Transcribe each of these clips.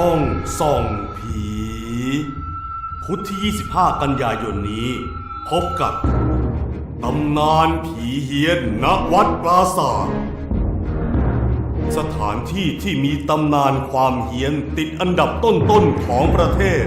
ช่องส่องผี พุธที่ 25 กันยายนนี้ พบกับตำนานผีเฮียนณวัดปราศาสตร์สถานที่ที่มีตำนานความเฮียนติดอันดับต้นๆของประเทศ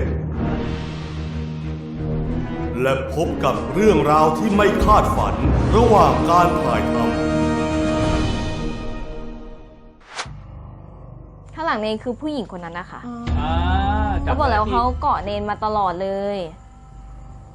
และพบกับเรื่องราวที่ไม่คาดฝันระหว่างการถ่ายทำ ข้างหลังเนนคือผู้หญิงคนนั้นนะคะอ่าจำเขาบอกแล้วได้เขาที่เกาะเนนมาตลอดเลย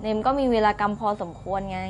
เนมก็มีเวลากรรมพอสมควรไง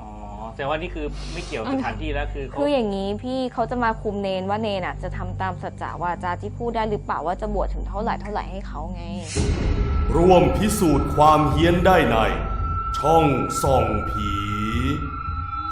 อ๋อแต่ว่านี่คือไม่เกี่ยวสถานที่แล้วคือเขาคืออย่างนี้พี่เขาจะมาคุมเนนว่าเนนอะ จะทำตามสัจจะวาจาที่พูดได้หรือเปล่าว่าจะบวชถึงเท่าไหร่เท่าไหร่ให้เขาไง ร่วมพิสูจน์ความเฮี้ยนได้ใน ช่องส่องผี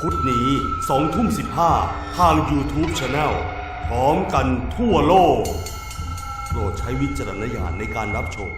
พุธนี้สองทุ่มสิบห้าทาง YouTube Channel พร้อมกันทั่วโลก โปรดใช้วิจารณญาณในการรับชม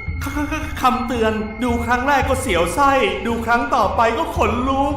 คำเตือน ดูครั้งแรกก็เสียวไส้ ดูครั้งต่อไปก็ขนลุก